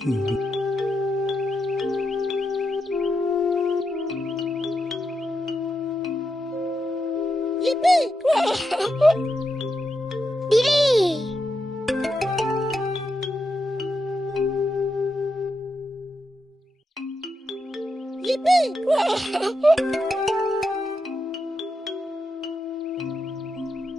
Mm-hmm.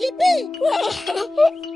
Yippee!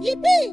Yippee!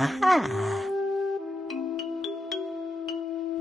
Aha.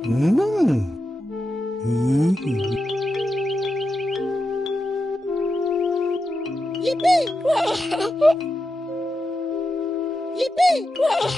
Mmm. -hmm. Yippee! Yippee! Yippee!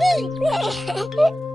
Yippee!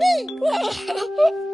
诶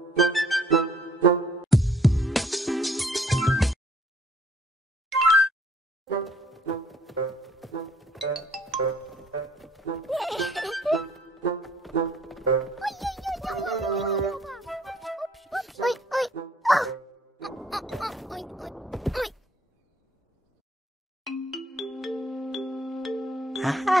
Aha.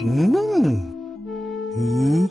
Mmm. -hmm.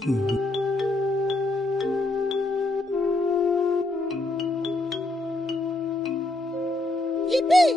Yippee!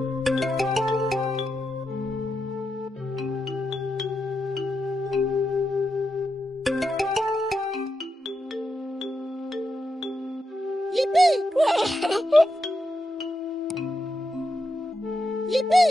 ¡Yipi!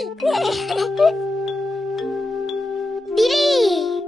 ¡Diri!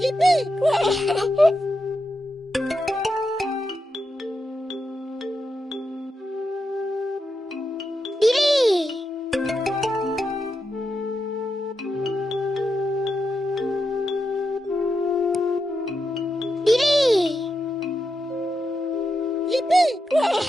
¡Yipi!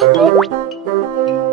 ー。ビ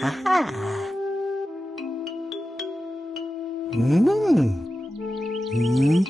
リははうんうんー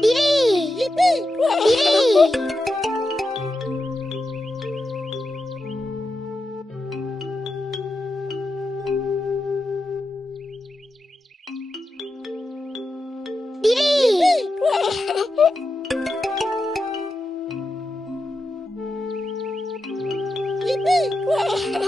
ビリ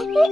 Yippee!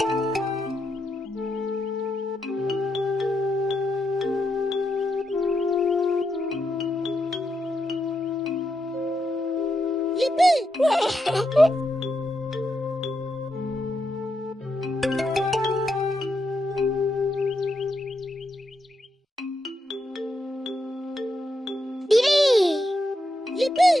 Yippee!